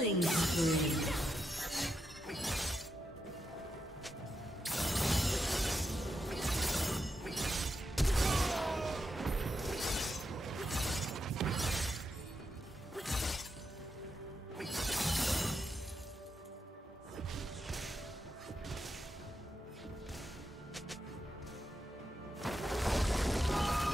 Killing spree.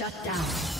Shut down.